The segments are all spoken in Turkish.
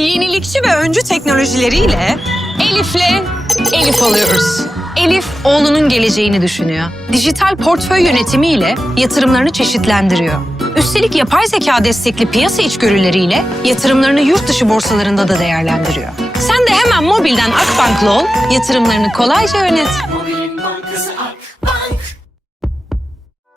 yenilikçi ve öncü teknolojileriyle Elif'le Elif oluyoruz. Elif oğlunun geleceğini düşünüyor. Dijital portföy yönetimiyle yatırımlarını çeşitlendiriyor. Üstelik yapay zeka destekli piyasa içgörüleriyle yatırımlarını yurt dışı borsalarında da değerlendiriyor. Sen de hemen mobilden Akbank'la ol, yatırımlarını kolayca yönet.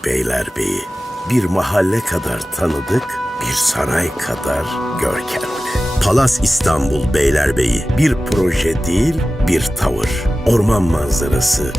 Beylerbeyi bir mahalle kadar tanıdık, bir saray kadar görkemli. Palas İstanbul Beylerbeyi bir proje değil, bir tavır. Orman manzarası,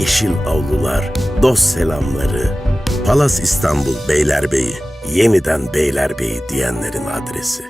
yeşil avlular, dost selamları. Palas İstanbul Beylerbeyi, yeniden Beylerbeyi diyenlerin adresi.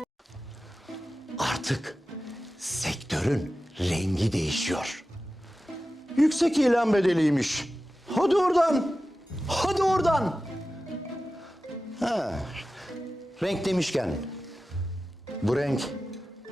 Artık sektörün rengi değişiyor. Yüksek ilan bedeliymiş. Hadi oradan. Hadi oradan. Ha. Renk demişken bu renk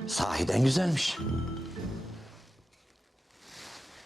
sahiden güzelmiş.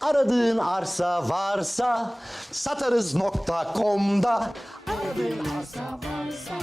Aradığın arsa varsa satarız.com'da Aradığın arsa varsa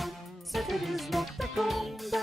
satarız.com'da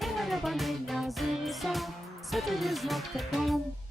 Ev araba ne lazımsa satarız.com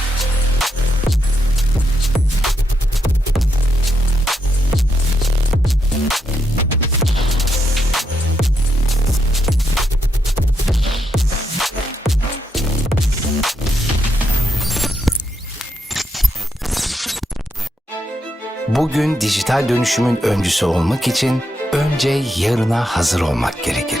Bugün dijital dönüşümün öncüsü olmak için önce yarına hazır olmak gerekir.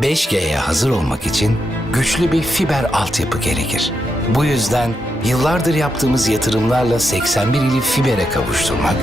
5G'ye hazır olmak için güçlü bir fiber altyapı gerekir. Bu yüzden yıllardır yaptığımız yatırımlarla 81 ili fibere kavuşturmak,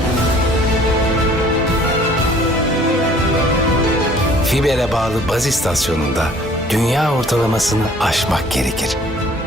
fibere bağlı baz istasyonunda dünya ortalamasını aşmak gerekir.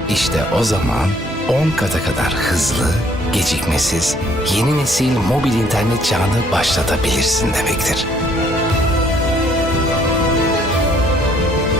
İşte o zaman 10 kata kadar hızlı, gecikmesiz, yeni nesil mobil internet çağını başlatabilirsin demektir.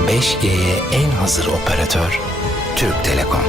5G'ye en hazır operatör Türk Telekom.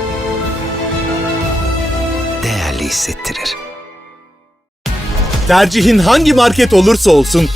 Değerli hissettirir. Tercihin hangi market olursa olsun,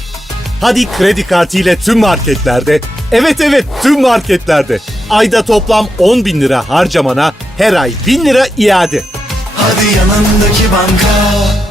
hadi kredi kartı ile tüm marketlerde, evet evet tüm marketlerde, ayda toplam 10 bin lira harcamana her ay 1000 lira iade. Hadi yanındaki banka